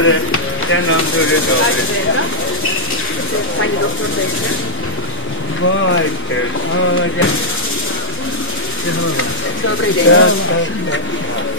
Dobre, ten nam duży dobry. Pani doktor wejdzie? Wojtek, o, dzień. Dobry dzień. Tak, tak,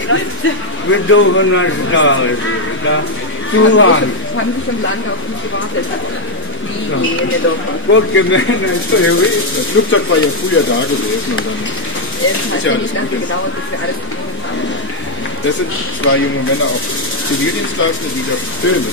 tak. Wy długo nas znali, tak? Zu lang. Haben Sie schon lange auf uns gewartet? Wie jene Doktor? Gut gemeint, also ihr wisst. Flugzeug war ja früher da gewesen und dann... Es hat ja nicht lange gedauert, bis wir alles gefunden haben. Das sind zwei junge Männer auf Zivildienstleister, die das filmen.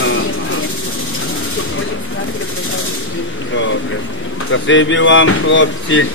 Ah. Ah, okay. Das Baby war am Trotzdem.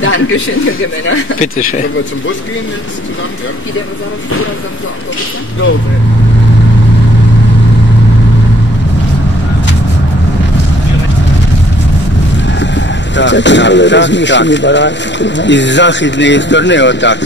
Dankeschön, junge Männer. Bitteschön. Können wir zum Bus gehen jetzt zusammen? Ja? Всі разом до автобуса. Добре. Так, так, так, так. Із західної сторони отак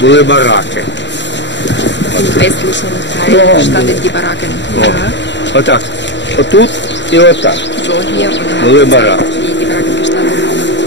були бараки. Im westlichen Teil standen die Baracken. Ja. Отак. Отут і отак. Були бараки.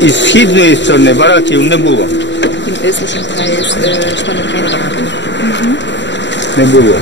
Із східної сторони бараків не було. Im östlichen Teil standen keine Baracken. Не було.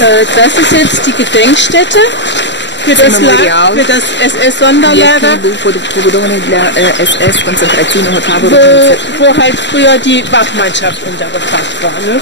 Äh, Das ist jetzt die Gedenkstätte für das, für das SS-Sonderlager, wo, wo halt früher die Wachmannschaft untergebracht war. Ne?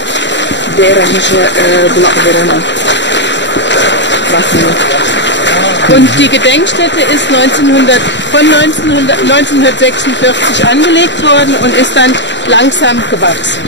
Und die Gedenkstätte ist 1900, von 1900, 1946 angelegt worden und ist dann langsam gewachsen.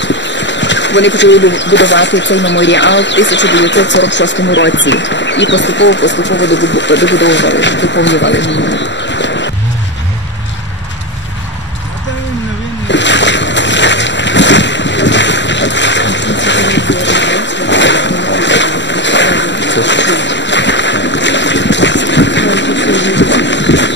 Вони почали будувати цей меморіал в 1946 році і поступово поступово добудовували, доповнювали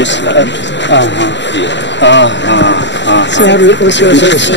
Асфальт. Ага. Ага. Ага. І починається,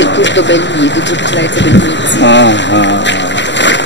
і тут до Бельгії, тут починається бельгійці. Ага.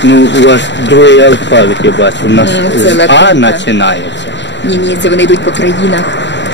Ну, у вас другий алфавіт, я бачу. У нас це з А латинка. починається. Ні, ні, це вони йдуть по країнах.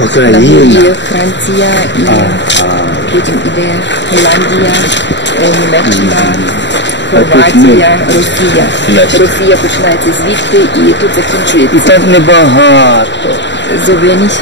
На Україна. Франція, і Ага. потім іде Голландія, е, Німеччина, А тут Хорватія, Росія. Росія починається звідти і тут І закінчується. так небагато. So wenig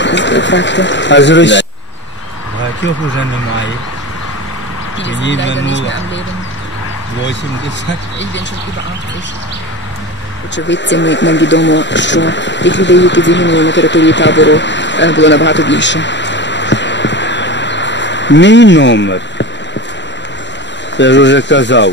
Росії? Багатьох немає. Die sind sind leider nicht mehr am Leben. 80. Ich bin schon über 80. Очевидцями нам відомо, що тих людей, які загинули на території табору, е, було набагато більше. Мій номер. Я ж вже казав.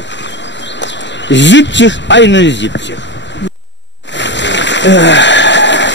Зіпчих, а й не зіпчих.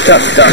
Так, так.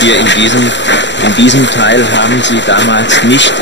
Hier in diesem, in diesem Teil haben Sie damals nicht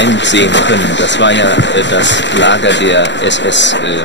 einsehen können. Das war ja äh, das Lager der SS. Äh,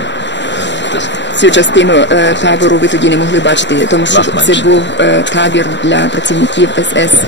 das, Цю частину е, табору ви тоді не могли бачити, тому що Вахманщина. це був е, табір для працівників СС,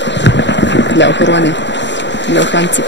для охорони, для охранців.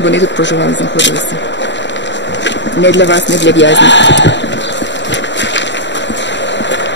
Вони тут проживали, знаходилися. Не для вас, не для в'язнів.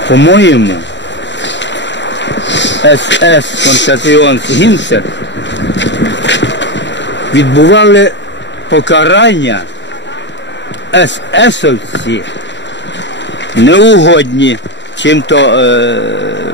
По-моєму, СС Констатіон Гінцер відбували покарання ССовці неугодні чим-то е,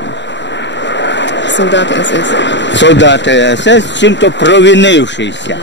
Солдати СС. солдати СС, чим-то провинившися.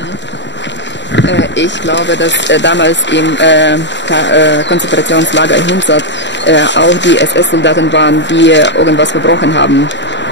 Äh, Ich glaube, dass äh, damals im äh, Ka- äh, Konzentrationslager Hinzert äh, auch die SS-Soldaten waren, die irgendwas verbrochen haben.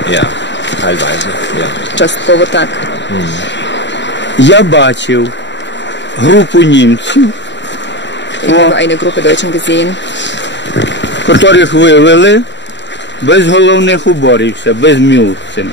Ja, teilweise. Ja. Частково так. Я бачив групу німців, Ich habe eine Gruppe Deutschen gesehen, котрих вивели без головних уборів, все, без мюцин.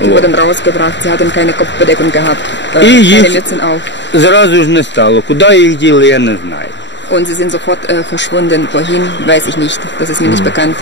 die wurden rausgebracht. Sie hatten keine Kopfbedeckung gehabt, äh, И keine есть- Mützen auf. Зразу ж не стало. Куди їх діли, я не знаю. Und sie sind sofort äh, verschwunden. Wohin, weiß ich nicht. Das ist mir nicht bekannt.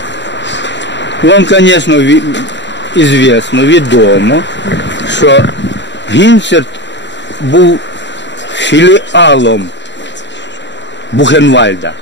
Вам, звісно, ві- ізвісно, відомо, що Гінцерт був філіалом Бухенвальда.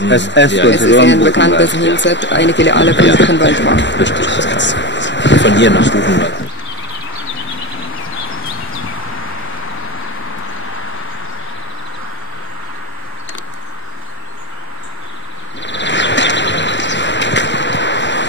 Hm. SS Ja. Es ist Ihnen Kontrollen bekannt, dass Hilset eine Filiale von Ja. Buchenwald war. Richtig. das ist Von hier nach Buchenwald.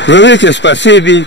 Велике спасибі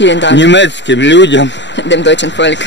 Vielen Dank німецьким людям, dem deutschen Volk,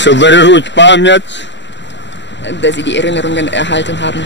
що бережуть пам'ять dass sie die Erinnerungen erhalten haben,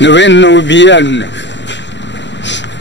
невинно убієнних.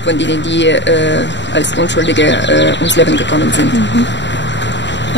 von denen die äh, als Unschuldige äh, ums Leben gekommen sind.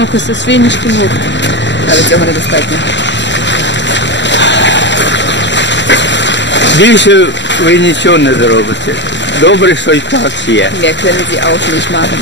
Ach, das ist wenig genug. Але цього недостатньо. Більше ви нічого не зробите. Добре, що й так є. Mehr können sie auch nicht machen.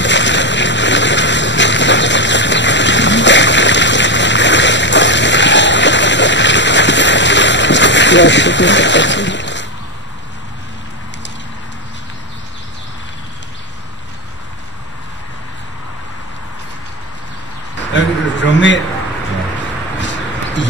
Так що ми,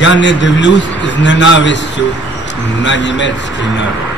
я не дивлюсь з ненавистю на німецький народ.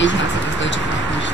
Ich hasse das deutsche Volk nicht.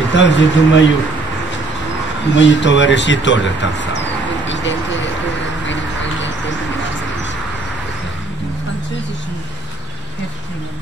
І так же думаю, мої товариші теж так само. Und ich denke, äh, meine Freunde denken genauso wie ich. französischen Häftlingen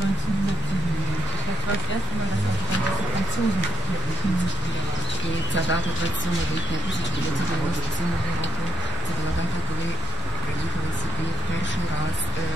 1997. Das war das erste Mal, dass auch ganze Franzosen hier mitgespielt haben. І ця дата 27 липня 1997 року це була дата, коли приїхали сюди перший раз е,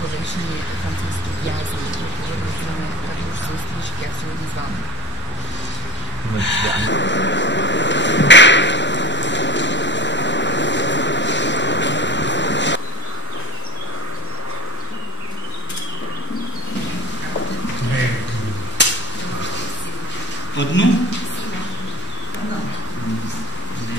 колишні французькі в'язні, які провели з нами таку ж зустріч, як сьогодні з вами. من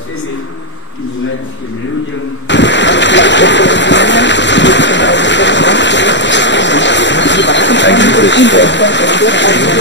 Спасибі німецьким людям.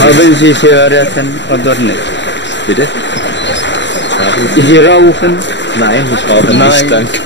Haben Sie Zigaretten oder nicht? Bitte? Sie rauchen? Nein, ich brauche Nein. nicht, danke.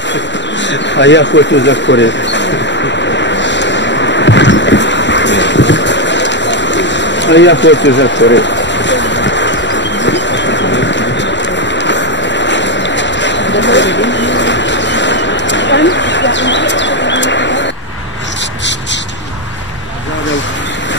А я хочу закурити. А я хочу закурити.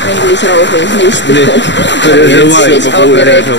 English also English. Переживаю по поводу этого.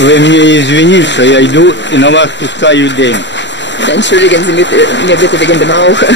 Вы мне извините, что я иду и на вас пускаю день. Entschuldigen Sie mit, äh, mir bitte wegen dem Rauch.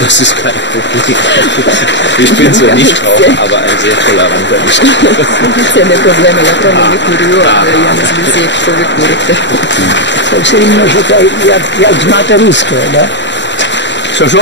Das ist kein Problem. Ich bin zwar nicht Raucher, aber ein sehr toleranter nicht. Це не проблема, я тому не курю, але я не звідси, якщо ви курите. Це все рівно, що це як, як знати русське, да? Що що?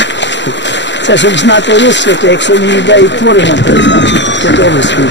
Це щоб знати русське, то якщо мені дають творення, то значить, то то русське.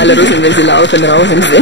Alle Russen, wenn sie laufen, rauchen sie.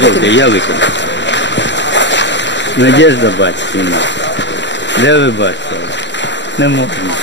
Добре, я виконую. Надежда Батьківна. Де ви бачили? Не можна.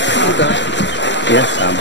Я сам.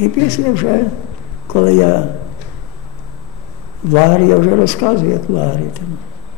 І після вже, коли я в лагері, я вже розказую, як в лагері там.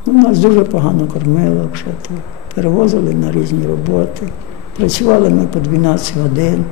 Ну, нас дуже погано кормили, перевозили на різні роботи. Працювали ми по 12 годин.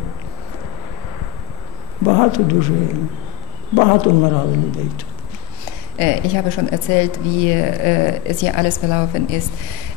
Багато дуже, багато вмирали людей тут. Äh, Ich habe schon erzählt, wie äh, es hier alles verlaufen ist.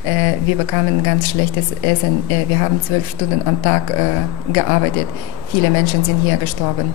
Äh, Wir bekamen ganz schlechtes Essen. Äh, Wir haben zwölf Stunden am Tag äh, gearbeitet. Viele Menschen sind hier gestorben.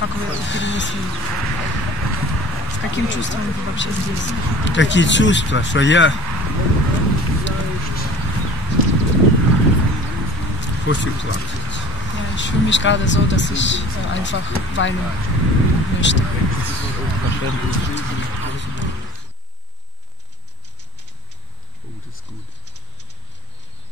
Как вы это перенесли? С каким чувством вы вообще здесь? Такі чувства, що я хочу плакати. Ja, ich fühle mich gerade so, dass ich äh, einfach weinen Möchte.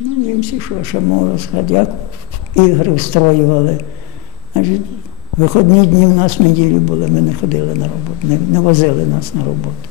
Ну, німці, що ще можу сказати, як ігри встроювали. Виходні дні в нас в неділю були, ми не ходили на роботу, не, не возили нас на роботу.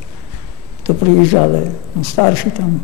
То приїжджали ну, старші там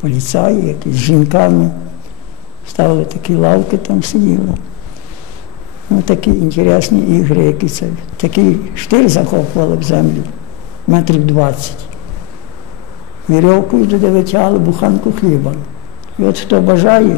поліцаї, якісь з жінками, ставили такі лавки, там сиділи. Ну, такі інтересні ігри, які це. Такий штир закопували в землю, метрів 20. Вірьовкою туди витягали буханку хліба. І от хто бажає,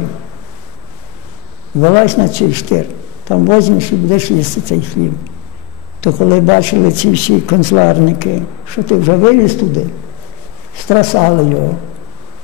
вилазь на цей штир, там возьмеш і будеш їсти цей хліб. То коли бачили ці всі концларники, що ти вже виліз туди, страсали його.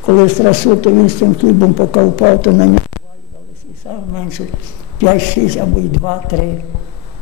Коли страсу, то він з цим хлібом поки впав, то на нього валювалися і сам менше 5-6 або й 2-3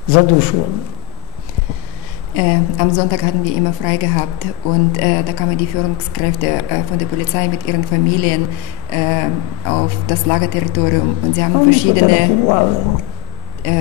задушували. Äh, am Sonntag hatten wir immer frei gehabt und äh, da kamen die Führungskräfte äh, von der Polizei mit ihren Familien äh, auf das Lagerterritorium und sie haben verschiedene,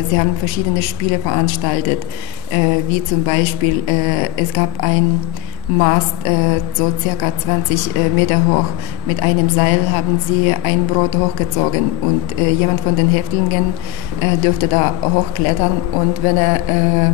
sie haben verschiedene Spiele veranstaltet, äh, wie zum Beispiel äh, es gab ein Mast äh, so circa 20 äh, Meter hoch. Mit einem Seil haben sie ein Brot hochgezogen und äh, jemand von den Häftlingen äh, dürfte da hochklettern und wenn er äh,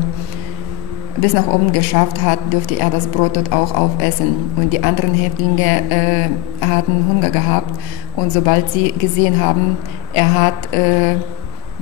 bis nach oben geschafft hat, dürfte er das Brot dort auch aufessen. Und die anderen Häftlinge äh, hatten Hunger gehabt und sobald sie gesehen haben, er hat äh,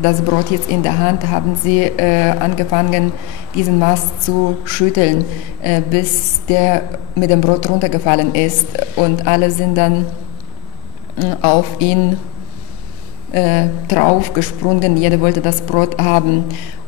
das Brot jetzt in der Hand, haben sie äh, angefangen, diesen Mast zu schütteln, äh, bis der mit dem Brot runtergefallen ist. Und alle sind dann äh, auf ihn äh, draufgesprungen. Jeder wollte das Brot haben.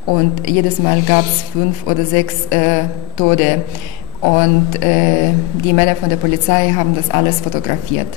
Und jedes Mal gab es fünf oder sechs äh, Tode. Und äh, die Männer von der Polizei haben das alles fotografiert.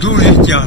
Du, nicht, ja.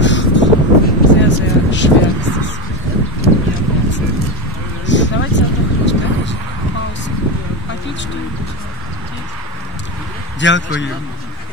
Давайте. Пауза. Попить что-нибудь. Дякую,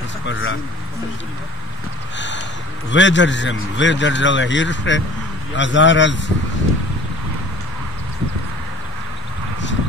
госпожа. Видержим, видержали гірше, а зараз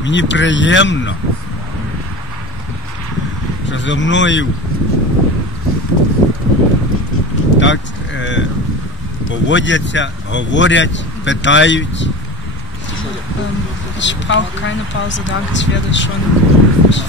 мені приємно, що зі мною поводяться, говорять, питають. Ähm, ich brauche keine Pause, danke. Ich werde schon, ich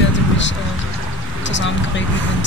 werde mich äh, zusammenregen und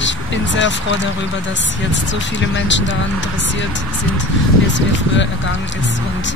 ich bin sehr froh darüber, dass jetzt so viele Menschen daran interessiert sind, wie es mir früher ergangen ist und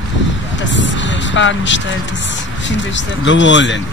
dass ihr Fragen stellt. Das finde ich sehr gut. Доволен.